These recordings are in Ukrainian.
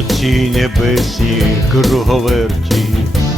цій небесній круговерті,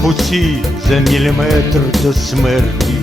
у цій за міліметр до смерті,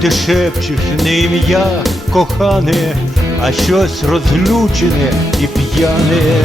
ти шепчеш не ім'я кохане, а щось розлючене і п'яне,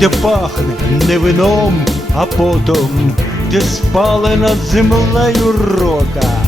де пахне не вином, а потом, де спалена землею рота,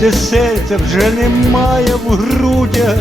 де серця вже немає в грудях,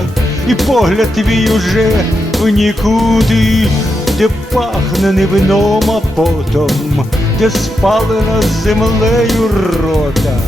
і погляд твій уже в нікуди, де пахне не вином, а потом, де спалена землею рота,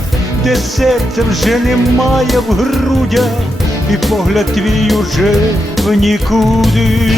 де серця вже немає в грудях, і погляд твій уже в нікуди.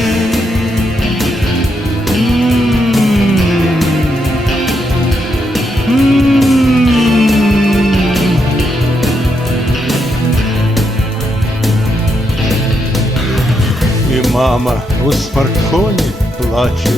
Мама у смартфоні плаче,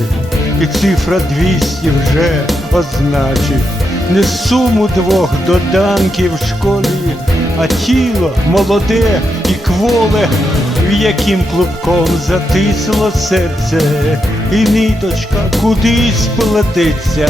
і цифра 200 вже означить. Не суму двох доданків в школі, а тіло молоде і кволе, в яким клубком затисло серце, і ниточка кудись плететься,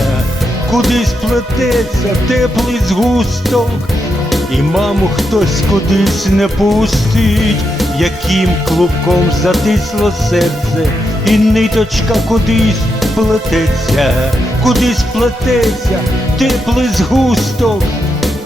кудись плететься теплий згусток. І маму хтось кудись не пустить, яким клубком затисло серце, і ниточка кудись плететься, кудись плететься, теплий згусток,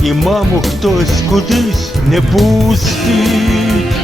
і маму хтось кудись не пустить.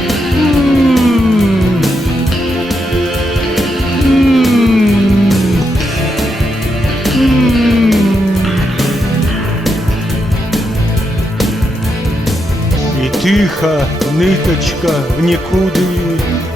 І тиха ниточка в нікуди,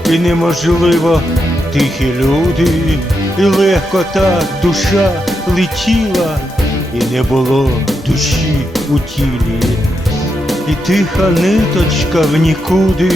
і неможливо тихі люди, і легко так душа летіла, і не було душі у тілі. І тиха ниточка в нікуди,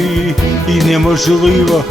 і неможливо.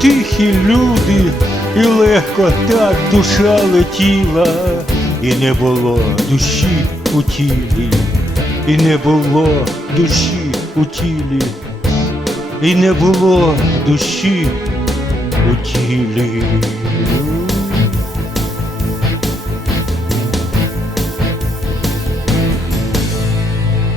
Тихі люди, і легко так душа летіла, і не було душі у тілі, і не було душі у тілі, і не було душі у тілі.